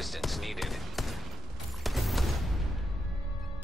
Assistance needed.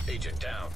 Agent down.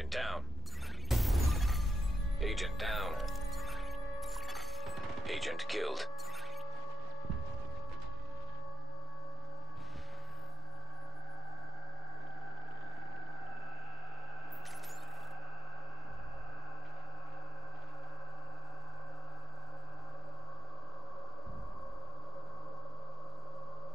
Agent down. Agent down. Agent killed.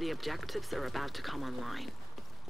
The objectives are about to come online.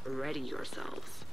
Ready yourselves.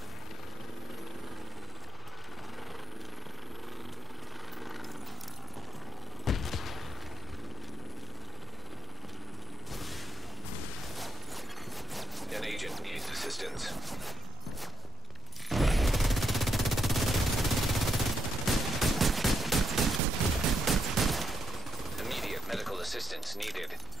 assistance needed.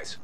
guys.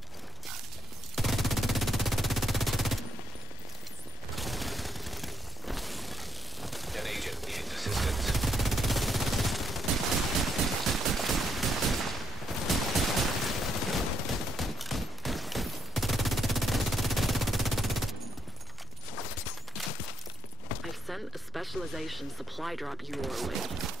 specialization supply drop you your way.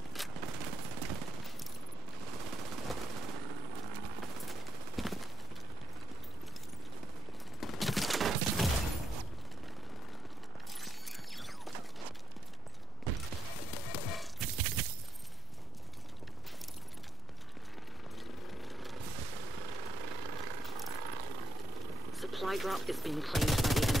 Supply drop is being claimed by the enemy.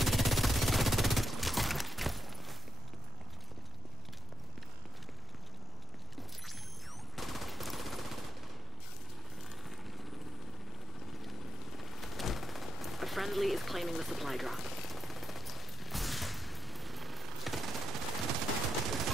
A friendly is claiming the supply drop.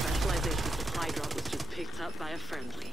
Specialization supply drop was just picked up by a friendly.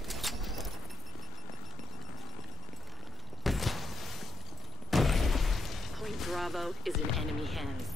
Point Bravo is in enemy hands.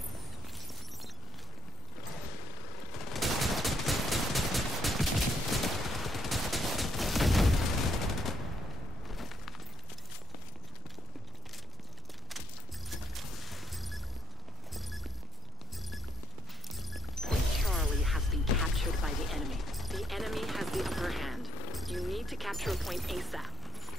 Point Charlie has been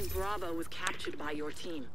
Point Bravo was captured by your team.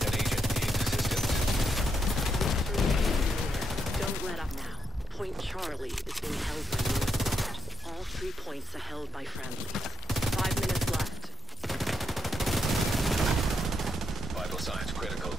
An agent needs assistance. Don't let up now. Point Charlie is being held by your squad. All three points are held by friendlies. Five minutes left. Vital signs critical.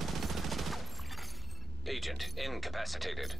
Agent incapacitated.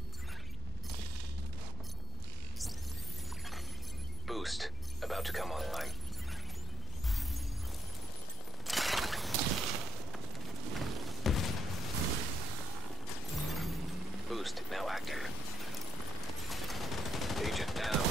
Boost about to come online. Boost now active. Agent down.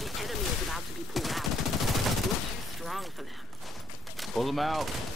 The enemy is about to be pulled out. You're too strong for them. Pull them out.